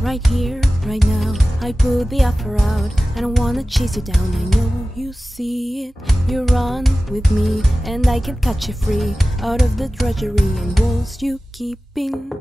Right here, right now, I put the offer out. I don't wanna chase you down, I know you see it. You run with me, and I can catch you free out of the drudgery and walls you keep in.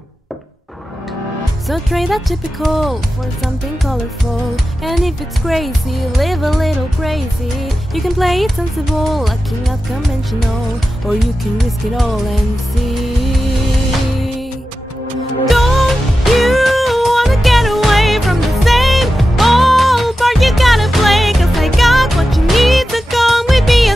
So trade that typical for something colorful. And if it's crazy, live a little crazy. You can play it sensible, lacking not conventional, or you can risk it all and see.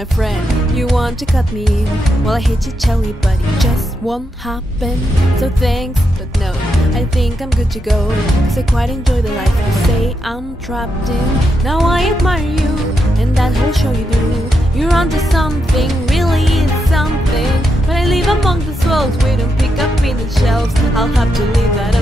My friend, you want to cut me in. Well, I hate to tell you, but it just won't happen. So thanks, but no, I think I'm good to go. Cause I quite enjoy the life you say I'm trapped in. Now I admire you, and that whole show you do. You're onto something, really it's something. But I live among the swells, we don't pick up in the shelves. I'll have to leave that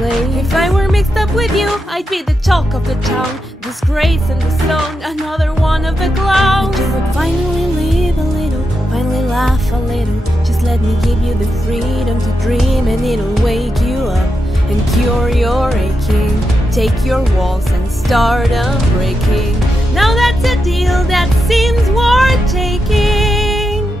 If I were mixed up with you, I'd be the talk of the town. Disgrace and disown, another one of the But clowns. you would finally live a little, finally laugh a little. Just let me give you the freedom to dream, and it'll wake you up And cure your aching. Take your walls and start breaking. Now that's a deal that seems worth taking.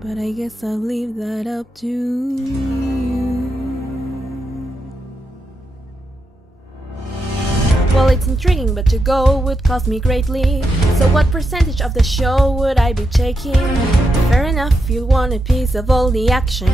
But I guess I'll leave that up to you. It's intriguing, but to go would cost me greatly. So, what percentage of the show would I be taking? Fair enough, you'll want a piece of all the action.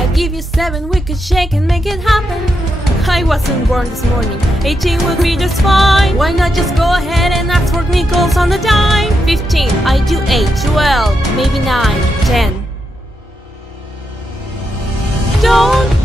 I'd give you seven, we could shake and make it happen. I wasn't born this morning, 18 would be just fine. Why not just go ahead and ask for nickels on the dime? 15, I do 8, 12, maybe 9, 10. Don't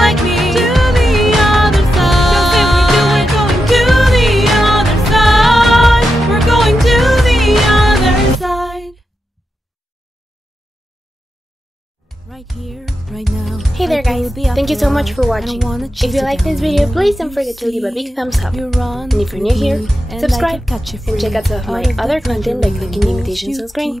Right here, right now. Hey there guys, thank you so much for watching. If you like this video, please don't forget to leave a big thumbs up. And if you're new here, and subscribe and check out some of my other content by clicking the and invitations on screen.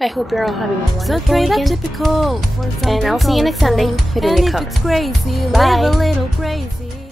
I hope you're all having a So wonderful trade that weekend. typical for something I'll see you next Sunday with a And new cover. crazy, Bye.